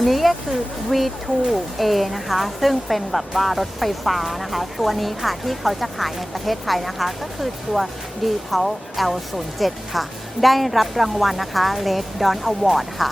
ตัวนี้ก็คือ V2A นะคะ ซึ่งเป็นแบบว่ารถไฟฟ้านะคะ ตัวนี้ค่ะที่เขาจะขายในประเทศไทยนะคะ ก็คือตัว d p u l L07 ค่ะ ได้รับรางวัลนะคะ Red Dawn Award ค่ะ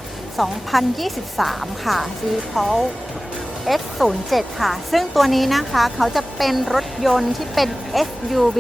2023 ค่ะ d p u l S07 ค่ะ ซึ่งตัวนี้นะคะเขาจะเป็นรถยนต์ที่เป็น SUV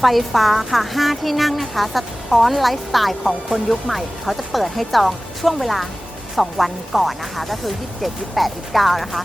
ไฟฟ้าค่ะ 5 ที่นั่งนะคะ สะท้อนไลฟ์สไตล์ของคนยุคใหม่ เขาจะเปิดให้จองช่วงเวลา 2 วันก่อนนะคะ ก็คือ 27 28 29 นะคะ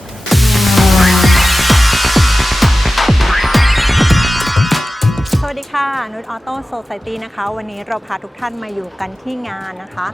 สวัสดีค่ะ นุชออโต้โซ i ตี้นะคะ วันนี้เราพาทุกท่านมาอยู่กันที่งานนะคะ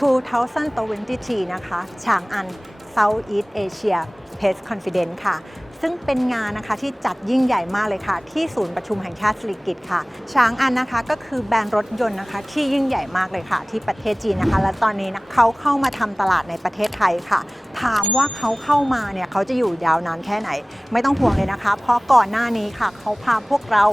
2023 นะคะ ฉางอัน Southeast Asia Pest Confidence ค่ะ ซึ่งเป็นงานนะคะที่จัดยิ่งใหญ่มากเลยค่ะ ที่ศูนย์ประชุมแห่งชาติสิริกิติ์ค่ะ ช้างอันนะคะก็คือแบรนด์รถยนต์นะคะ ที่ยิ่งใหญ่มากเลยค่ะ ที่ประเทศจีนนะคะ และตอนนี้นะเขาเข้ามาทำตลาดในประเทศไทยค่ะ ถามว่าเขาเข้ามาเนี่ยเขาจะอยู่ยาวนานแค่ไหน ไม่ต้องห่วงเลยนะคะ เพราะก่อนหน้านี้ค่ะเขาพาพวกเรา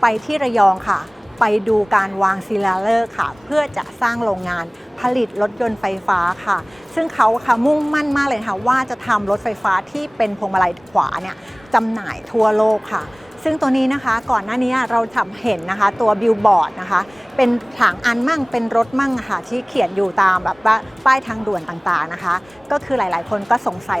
ไปที่ระยองค่ะ ไปดูการวางซีลาเลอร์ค่ะ เพื่อจะสร้างโรงงานผลิตรถยนต์ไฟฟ้าค่ะ ซึ่งเขาค่ะมุ่งมั่นมากเลยค่ะว่าจะทำรถไฟฟ้าที่เป็นพวงมาลัยขวาเนี่ยจำหน่ายทั่วโลกค่ะ ซึ่งตัวนี้นะคะก่อนหน้านี้เราทำเห็นนะคะ ตัวบิลบอร์ดนะคะ เป็นถางอันมั่งเป็นรถมั่งะค่ะ ที่เขียนอยู่ตามแบบว่าป้ายทางด่วนต่างๆนะคะ ก็คือหลายๆ คนก็สงสัย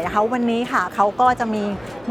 นะคะ วันนี้ค่ะเขาก็จะมี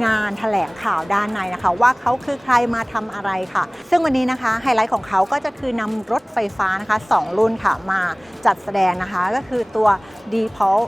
งานแถลงข่าวด้านในนะคะ ว่าเขาคือใครมาทำอะไรค่ะ ซึ่งวันนี้นะคะไฮไลท์ของเขาก็จะคือนำรถไฟฟ้านะคะ 2 รุ่นค่ะมาจัดแสดงนะคะ ก็คือตัว d p u l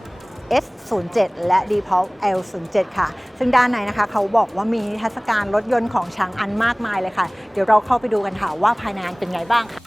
S07 และ DPO l L07 ค่ะ ซึ่งด้านในนะคะเขาบอกว่ามีนิทรรศการรถยนต์ของช้างอันมากมายเลยค่ะ เดี๋ยวเราเข้าไปดูกันค่ะว่าภายในงานเป็นไงบ้างค่ะ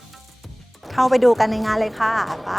เข้าไปดูกันในงานเลยค่ะไป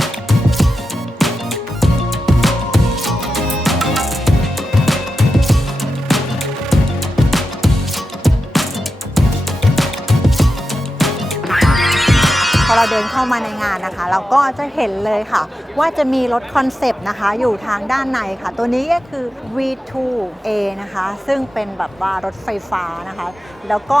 อเราเดินเข้ามาในงานนะคะ เราก็จะเห็นเลยค่ะ ว่าจะมีรถคอนเซปต์นะคะ อยู่ทางด้านในค่ะ ตัวนี้ก็คือ V2A นะคะ ซึ่งเป็นแบบว่ารถไฟฟ้านะคะ แล้วก็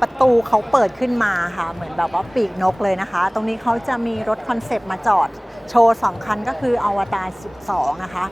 ประตูเขาเปิดขึ้นมาค่ะ เหมือนแบบว่าปีกนกเลยนะคะ ตรงนี้เขาจะมีรถคอนเซปต์มาจอดโชว์2คันก็คืออวตาร12 นะคะ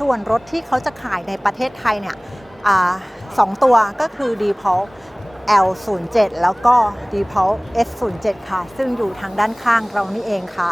ส่วนรถที่เขาจะขายในประเทศไทยเนี่ยอสองตัวก็คือ d p u l L07 แล้วก็ d p o l S07 ค่ะ ซึ่งอยู่ทางด้านข้างเรานี่เองค่ะ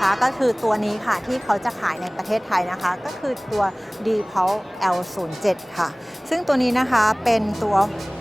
นะคะ ก็คือตัวนี้ค่ะที่เขาจะขายในประเทศไทยนะคะ ก็คือตัว d p u l L07 ค่ะ ซึ่งตัวนี้นะคะเป็นตัว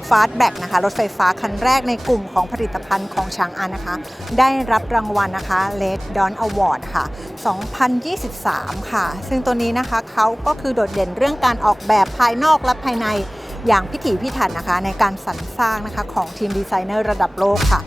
Fastback นะคะ รถไฟฟ้าคันแรกในกลุ่มของผลิตภัณฑ์ของช้างอันนะคะ ได้รับรางวัลนะคะ Red Dawn Award ค่ะ 2023 ค่ะ ซึ่งตัวนี้นะคะเขาก็คือโดดเด่นเรื่องการออกแบบภายนอกและภายในอย่างพิถีพิถันนะคะในการสรรสร้างนะคะของทีมดีไซเนอร์ระดับโลกค่ะ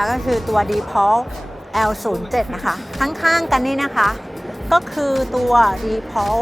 นะคะก็คือตัว d p u l L07 นะคะ ข้างๆกันนี่นะคะ ก็คือตัว d p u l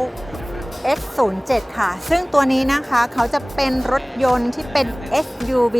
S07 ค่ะ ซึ่งตัวนี้นะคะเขาจะเป็นรถยนต์ที่เป็น SUV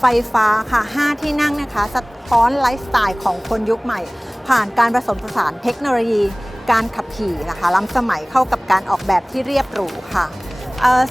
ไฟฟ้าค่ะ 5 ที่นั่งนะคะ สะท้อนไลฟ์สไตล์ของคนยุคใหม่ ผ่านการผสมผสานเทคโนโลยี การขับขี่นะคะล้ำสมัยเข้ากับการออกแบบที่เรียบหรูค่ะ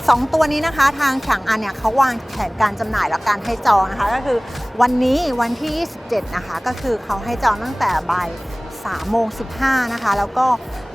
สองตัวนี้นะคะทางฉางอันเนี่ยเขาวางแผนการจำหน่ายและการให้จองนะคะ ก็คือวันนี้วันที่ 27 นะคะ ก็คือเขาให้จองตั้งแต่บ่าย3โมง15 นะคะ แล้วก็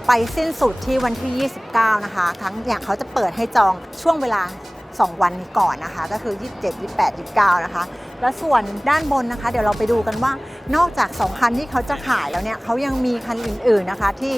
ไปสิ้นสุดที่วันที่ 29 นะคะทั้งอย่างเขาจะเปิดให้จองช่วงเวลา 2 วันนี้ก่อนนะคะ ก็คือ 27 28 29 นะคะ แล้วส่วนด้านบนนะคะ เดี๋ยวเราไปดูกันว่านอกจาก 2 คันที่เขาจะขายแล้วเนี่ยเขายังมีคันอื่นๆนะคะที่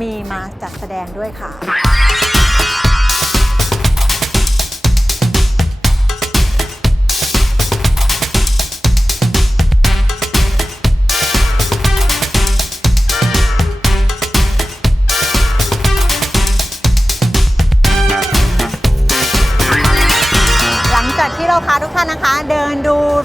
มีมาจัดแสดงด้วยค่ะ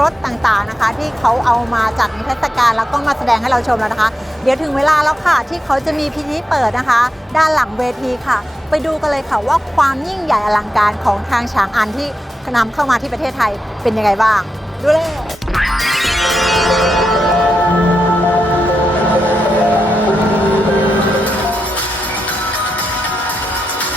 รถต่างๆนะคะ ที่เขาเอามาจัดนิทรรศการแล้วก็มาแสดงให้เราชมแล้วนะคะ เดี๋ยวถึงเวลาแล้วค่ะ ที่เขาจะมีพิธีเปิดนะคะ ด้านหลังเวทีค่ะ ไปดูกันเลยค่ะว่าความยิ่งใหญ่อลังการของทางช้างอันที่นำเข้ามาที่ประเทศไทยเป็นยังไงบ้าง ดูเลย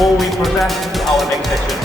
before we progress to our next session.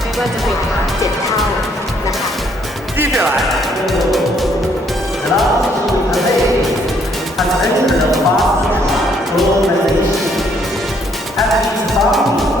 ไม่ว่าจะเป็นเจ็ดเท่านะค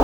ะ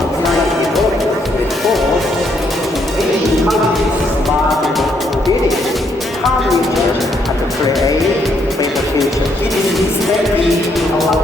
at the prayer, future. It is steady our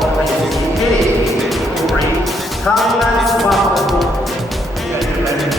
praise. Come and follow.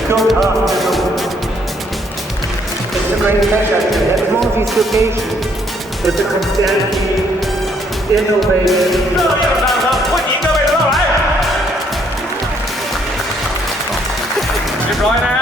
Go It's a great pleasure to have all these locations with the constantly innovative. Right now.